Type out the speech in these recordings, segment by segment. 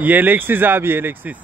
Yeleksiz abi yeleksiz.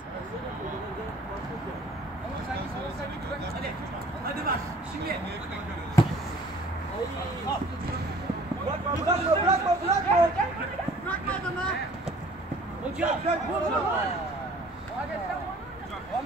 Hocam. Devam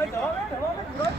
et, devam et, devam et.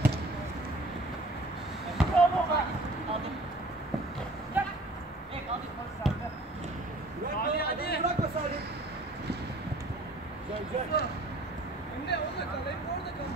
Emre orada kal, Emre orada kal.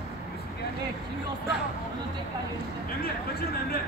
Yani şimdi Osman, onu tekrar yerine. Emre, kaçırma Emre.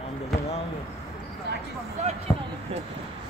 Lan dede ne yapıyorsun? Sakin, sakin olun.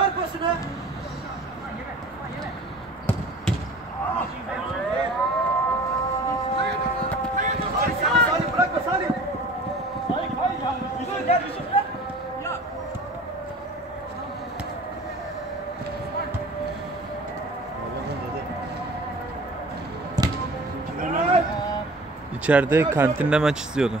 İçeride kantinde maç izliyorlar.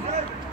Thank you.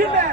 Imagine that!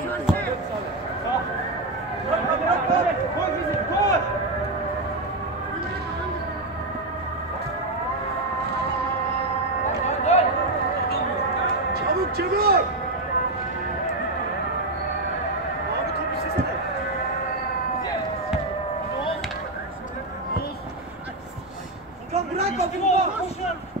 Brako, Brako!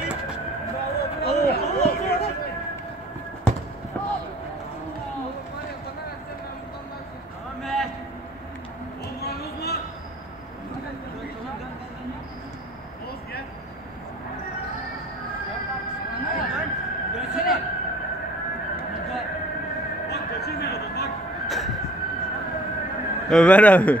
Ömer abi.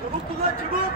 Çabuk kullan çabuk.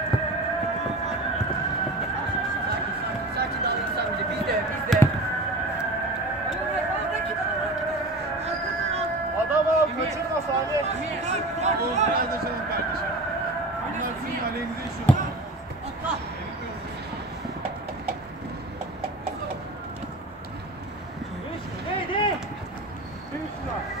Stop.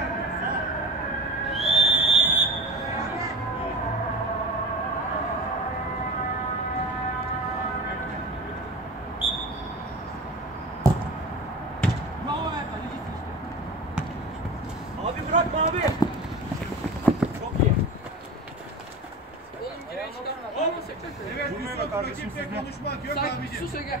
kardeşim sizde. konuşmak yok Sakin, abicim. Sus Öge.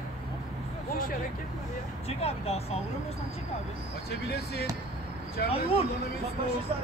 Boş hareket var ya. Çek abi daha saldıramıyorsan çek abi. Açabilirsin. İçeride Hadi vur. Bak başlısın.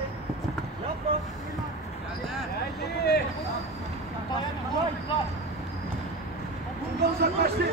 Yapma. Geldi. Geldi. Dayan. Buradan uzaklaştı.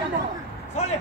Salih.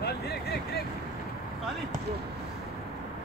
Salih direkt direkt direkt. Salih.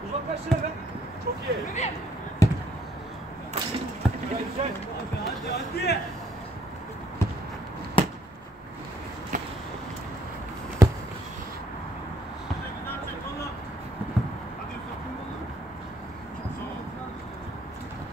Uzaklaştır be. Çok iyi. Güzel güzel. Hadi hadi hadi.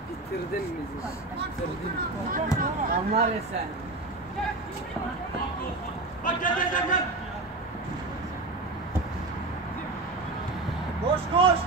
Bitirdin bizi. Bitirdin. Anlar ya sen. Koş koş.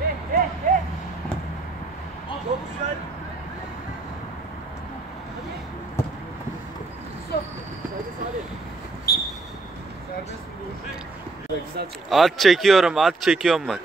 He he he. Domuz ver. At çekiyorum, at çekiyorum bak.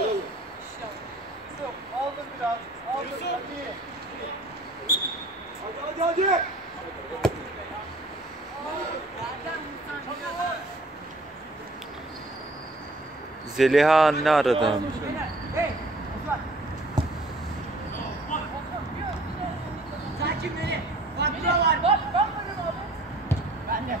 Gel.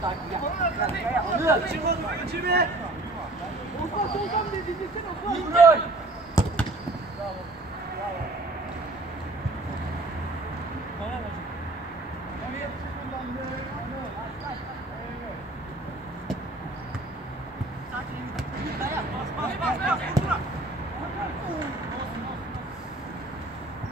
Gel, gel, Onur. Kaçırma, kaçırma. Osman, Osman dedi, desene Osman. Buraya.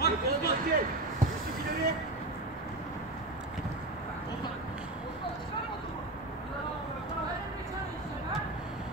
Bak, Osman. Yusuf ileri.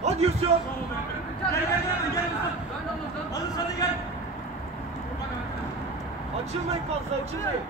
Hadi Yusuf. Gel gel gel gel Yusuf. Hadi sana gel. Açılmayın fazla açılmayın.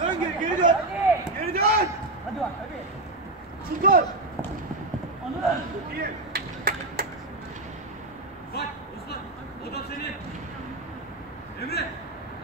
Dön geri geri dön. Geri dön. Hadi bak, hadi. Sultan. İyi. Bak Osman. Adam senin. Emre.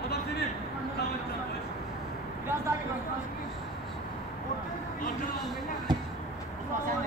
Adam senin. Tamam tamam. Biraz daha gel. Arkadan al. Osman sen de.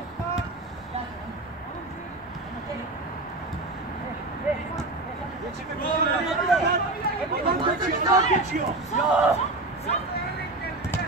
Adam kaçıyor, adam geçiyor. Ya. Bak arkada adam var.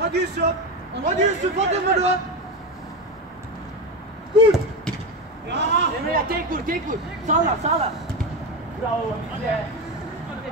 Hadi Yusuf. Hadi Yusuf atın bunu. Dur. Emre ya tek vur, tek vur. Sağla, sağla. Bravo. Bize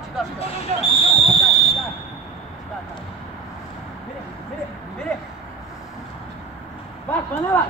çıkar. Çıkar, çıkar. Çıkar. Biri, biri, biri. Bak bana bak.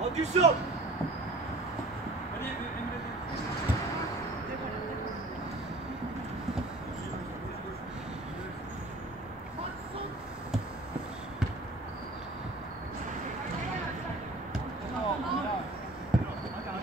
Hadi Yusuf.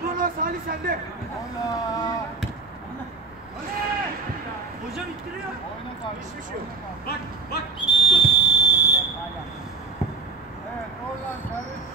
Dur lan Salih sende. Hocam ittiriyor. Hiçbir şey yok. Bak bak. Evet, oradan serbest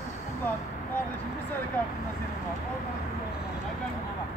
kullan. Kardeşim bir sarı kartın da senin var. Oradan kullan. Erken gibi bak.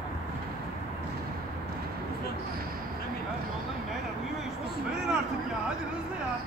Hadi yollayın beyler. Uyuyor işte. Verin artık ya. Hadi hızlı ya.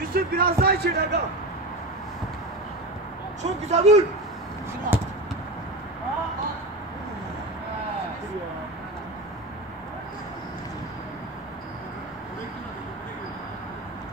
Yusuf biraz daha içeri aga. Çok güzel vur.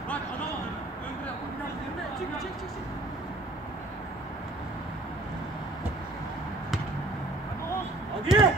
Bak adam var. Çık çık çık. çık. Hadi.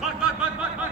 Bak bak bak bak bak.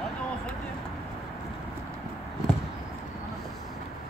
Hadi Oğuz hadi.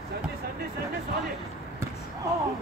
Sende sende sende Salih. Tamam.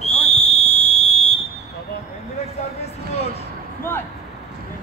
Endirek serbest vuruş. İsmail.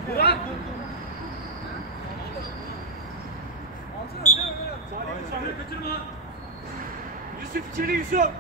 Bırak. Salih dışarı kaçırma. Yusuf içeri Yusuf.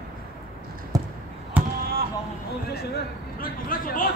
Bırakma bırakma bak.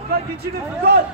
Furkan geçirin Furkan.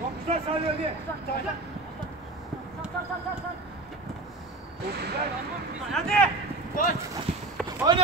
Çok güzel Salih hadi. Çok güzel. Hadi. Hadi.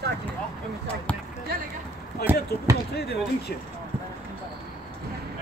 Sakin. Ümit sakin. Aga topu kontrol edemedim ki.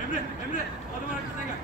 Emre, Emre, adam arkasına gel.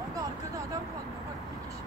Orada arkada adam kaldı. Bak bir kişi.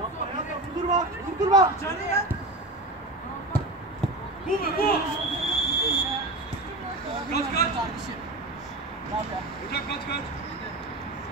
Yapma, yapma, vurdurma, vurdurma. Bu mu, bu? Kaç kaç? Hocam kaç kaç?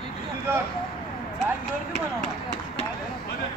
Yedi dört. Ben gördüm onu ama. Hadi.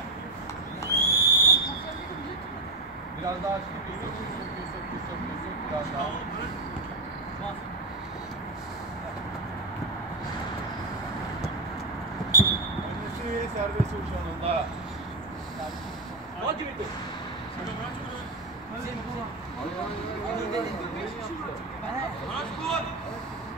Biraz daha Yusuf, Yusuf, Yusuf, Yusuf. Biraz daha. Öndesi serbest vuruş anında. Hadi Metin.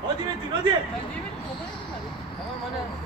Hadi Metin hadi.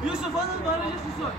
Yusuf Anıl barajı Yusuf.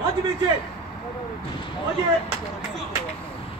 Hadi Metin. Hadi.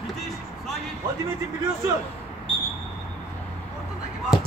Bitiş. Sağ git. Hadi Metin biliyorsun. Ortadaki bak.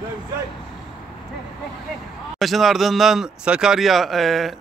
Güzel güzel. Maçın ardından Sakarya, e,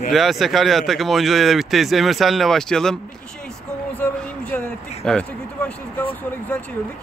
Real Sakarya takım oyuncularıyla birlikteyiz. Emir senle başlayalım. Bir kişi eksik olmamıza rağmen iyi mücadele ettik. Evet. Başta kötü başladık ama sonra güzel çevirdik.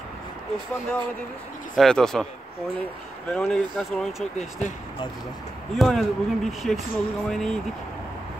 Osman devam edebilir. Evet Osman. Oyunu, ben oyuna girdikten sonra oyun çok değişti. Hadi lan. İyi oynadık. Bugün bir kişi eksik olduk ama yine iyiydik.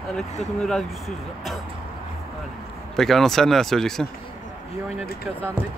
Yani rakip takımda biraz güçsüzdü. Peki Arnold sen neler söyleyeceksin? İyi oynadık, kazandık.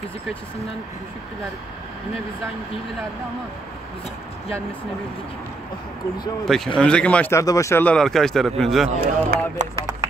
Fizik açısından düşüktüler. Yine bizden iyilerdi ama biz yenmesini bildik. Peki önümüzdeki maçlarda başarılar arkadaşlar hepinize. Eyvallah abi. Sağ ol.